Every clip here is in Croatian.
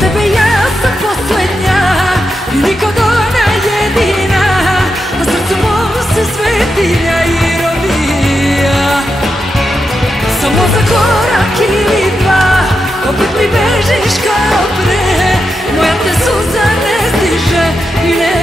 tebe ja sam posljednja I nikod ona jedina A srcu mom se svetinja i robija. Samo za korak ili dva Opet mi bežiš kao pre. Moja te suza ne stiže i ne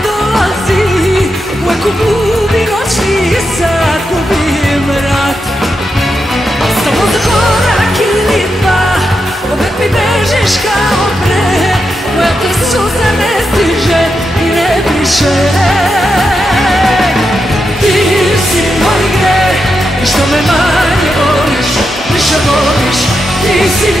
Some of my boys, the shaboys, they sing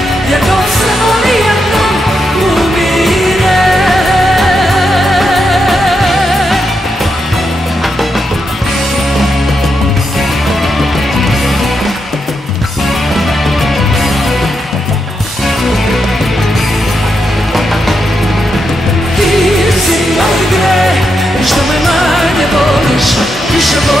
impossible.